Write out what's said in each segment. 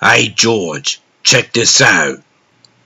Hey, George, check this out.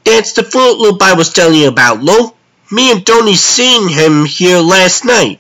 That's the Fruit Loop I was telling you about, Lo. Me and Tony seen him here last night.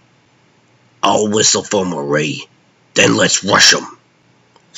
I'll whistle for Marie. Then let's rush him.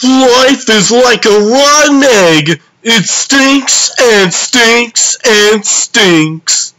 Life is like a rotten egg. It stinks and stinks and stinks.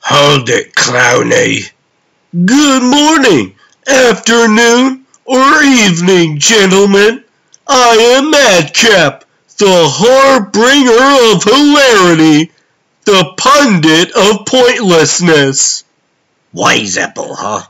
Hold it, Clowny. Good morning, afternoon, or evening, gentlemen. I am Madcap, the harbinger of hilarity, the pundit of pointlessness. Wise apple, huh?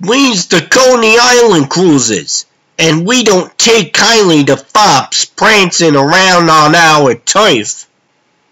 We's the Coney Island cruises, and we don't take kindly to fops prancing around on our turf.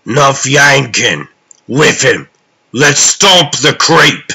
Nuff yanking. With him. Let's stomp the crepe.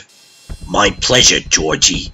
My pleasure, Georgie.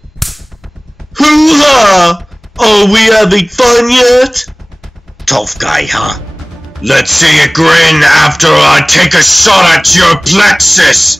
Hoo-ha! Oh, are we having fun yet? Tough guy, huh? Let's see you grin after I take a shot at your plexus!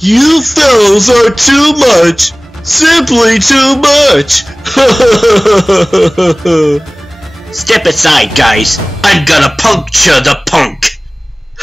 You fellows are too much! Simply too much! Step aside, guys. I'm gonna puncture the punk!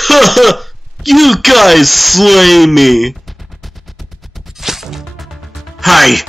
you guys slay me! Hey,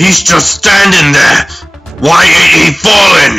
he's just standing there! Why ain't he falling?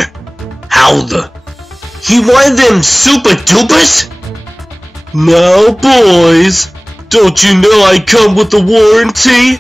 How the... He one them super dupers? Now, boys, don't you know I come with a warranty?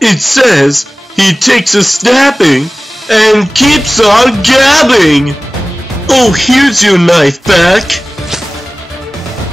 It says he takes a snapping and keeps on gabbing. Oh, here's your knife back.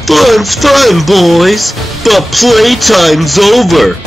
Fun's fun, boys, but playtime's over.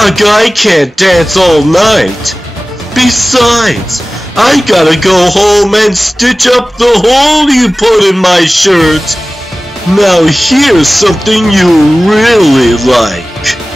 A guy can't dance all night. Besides, I gotta go home and stitch up the hole you put in my shirt. Now here's something you really like.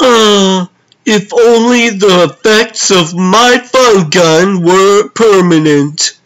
Uh, if only the effects of my fun gun were permanent.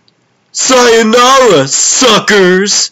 Sayonara, suckers!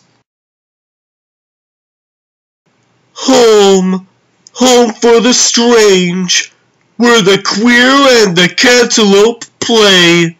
Home, home for the strange, where the queer and the cantaloupe play,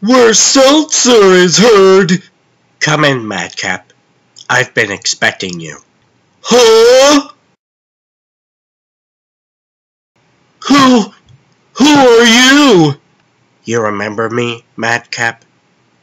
where seltzer is heard. Come in, Madcap. I've been expecting you. Huh? Who, who are you? You remember me, Madcap?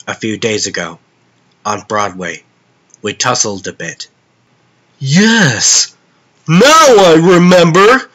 A few days ago, on Broadway. We tussled a bit. Yes, now I remember.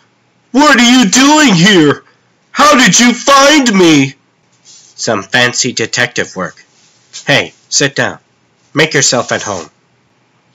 What are you doing here? How did you find me? Some fancy detective work. Hey, sit down. Make yourself at home.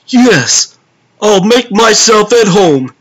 Yes, I'll make myself at home.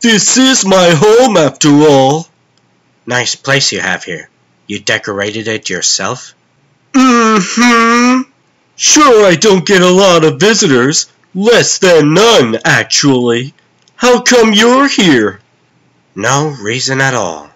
This is my home after all. Nice place you have here. You decorated it yourself? Mm-hmm. Sure, I don't get a lot of visitors. Less than none, actually. How come you're here? No reason at all.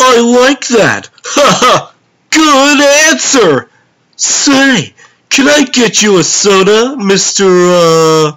I like that. Ha ha! Good answer! Say, can I get you a soda, Mr. Uh...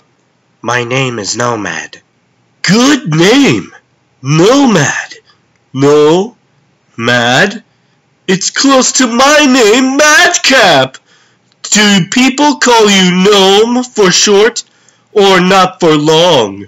My name is Nomad. Good name. Nomad. No. Mad? It's close to my name, Madcap. Do people call you Gnome for short, or not for long?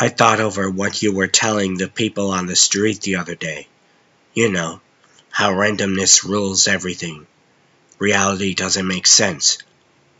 I thought over what you were telling the people on the street the other day. You know, how randomness rules everything. Reality doesn't make sense.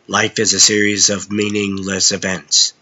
Life is a series of meaningless events.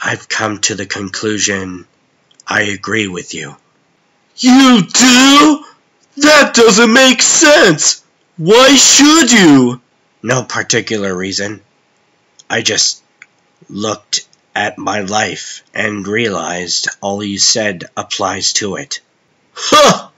I've come to the conclusion I agree with you. You do? That doesn't make sense! Why should you? No particular reason. I just looked at my life and realized all you said applies to it. Ha!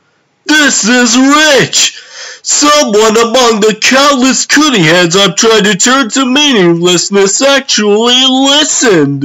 This is rich! Someone among the countless cootie heads I've tried to turn to meaninglessness actually listened.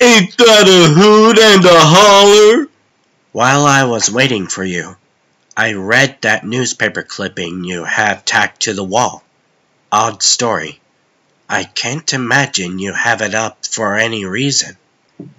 Ain't that a hoot and a holler? While I was waiting for you, I read that newspaper clipping you have tacked to the wall. Odd story. I can't imagine you have it up for any reason.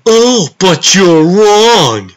Oh, but you're wrong.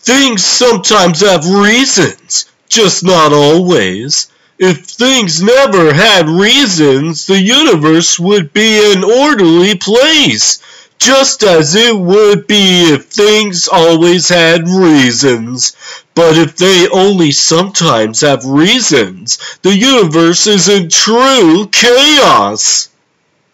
Things sometimes have reasons, just not always. If things never had reasons, the universe would be an orderly place, just as it would be if things always had reasons. But if they only sometimes have reasons, the universe is in true chaos.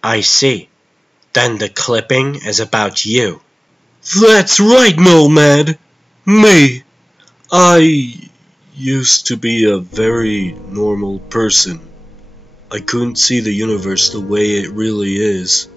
I see. Then the clipping is about you. That's right, Nomad. Me. I used to be a very normal person. I couldn't see the universe the way it really is.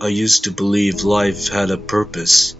I used to believe life had a purpose,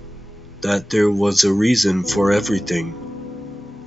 that there was a reason for everything.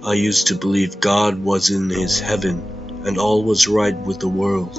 I used to believe God was in his heaven and all was right with the world.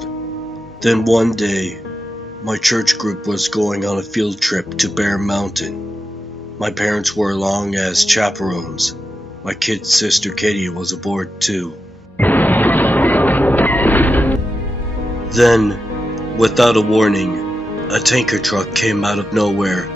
Then one day, my church group was going on a field trip to Bear Mountain. My parents were along as chaperones. My kid sister Katie was aboard too. Then, without a warning, a tanker truck came out of nowhere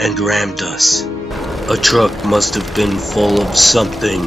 and rammed us. A truck must have been full of something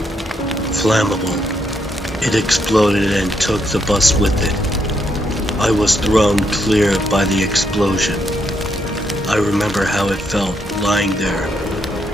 flammable. It exploded and took the bus with it. I was thrown clear by the explosion. I remember how it felt lying there,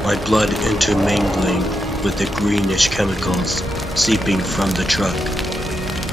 my blood intermingling with the greenish chemicals seeping from the truck.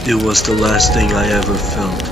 It was the last thing I ever felt.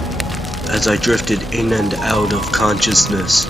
As I drifted in and out of consciousness,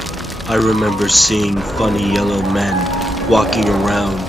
I remember seeing funny yellow men walking around.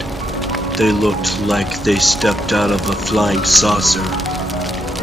They looked like they stepped out of a flying saucer.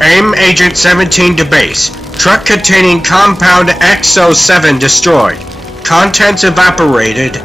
AIM Agent 17 to base. Truck containing compound XO7 destroyed. Contents evaporated.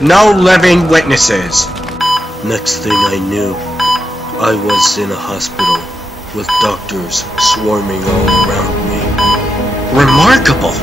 No living witnesses. Next thing I knew, I was in a hospital with doctors swarming all around me. Remarkable!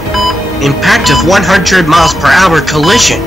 Impact of 100 miles per hour collision.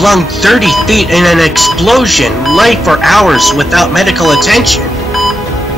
Flung 30 feet in an explosion, lay for hours without medical attention.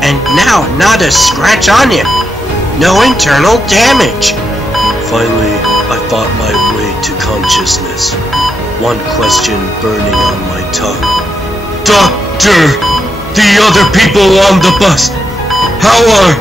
And now not a scratch on him. No internal damage. Finally, I fought my way to consciousness. One question burning on my tongue. Doctor! The other people on the bus! How are...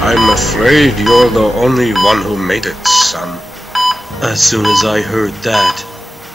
I'm afraid you're the only one who made it, son. As soon as I heard that,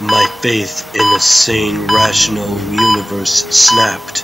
my faith in a sane, rational universe snapped.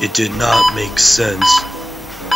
It did not make sense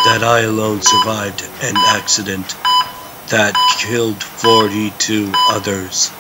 that I alone survived an accident that killed 42 others.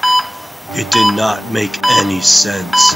It did not make any sense.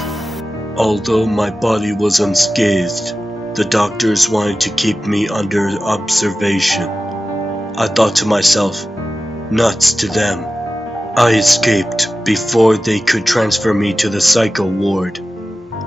Although my body was unscathed, the doctors wanted to keep me under observation. I thought to myself, nuts to them. I escaped before they could transfer me to the psycho ward.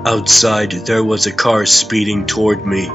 Outside, there was a car speeding toward me.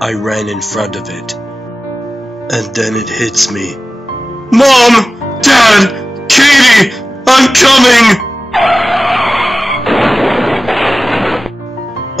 I ran in front of it. And then it hits me. Mom! Dad! Katie! I'm coming!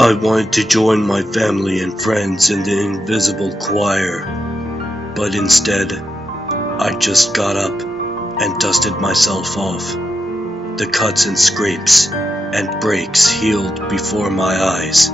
I wanted to join my family and friends in the invisible choir, but instead, I just got up and dusted myself off. The cuts and scrapes and breaks healed before my eyes.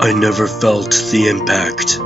I never felt the impact.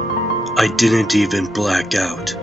I didn't even black out.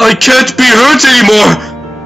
I can't be hurt anymore!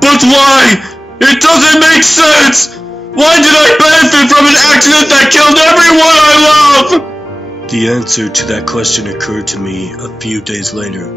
But why? It doesn't make sense! Why did I benefit from an accident that killed everyone I love? The answer to that question occurred to me a few days later.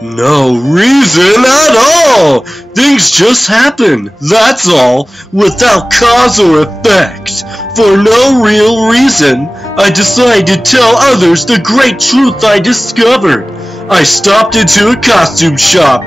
No reason at all! Things just happen, that's all, without cause or effect. For no real reason, I decided to tell others the great truth I discovered. I stopped into a costume shop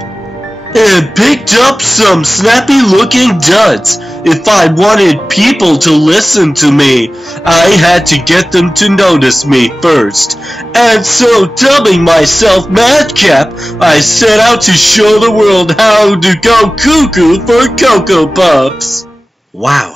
and picked up some snappy looking duds. If I wanted people to listen to me, I had to get them to notice me first. And so, dubbing myself Madcap, I set out to show the world how to go cuckoo for Cocoa Puffs. Wow,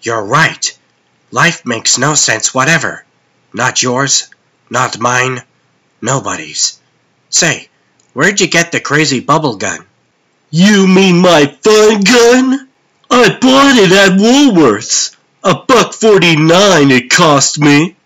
you're right. Life makes no sense whatever. Not yours, not mine, nobody's. Say, where'd you get the crazy bubble gun? You mean my fun gun? I bought it at Woolworth's. A buck forty-nine it cost me.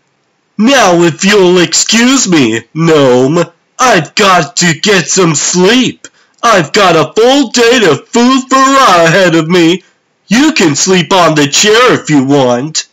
Now if you'll excuse me, Gnome, I've got to get some sleep. I've got a full day to foo-for-ah ahead of me. You can sleep on the chair if you want.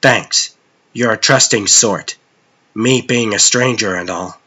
Thanks. You're a trusting sort. Me being a stranger and all.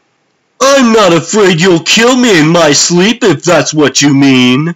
I'm not afraid you'll kill me in my sleep if that's what you mean.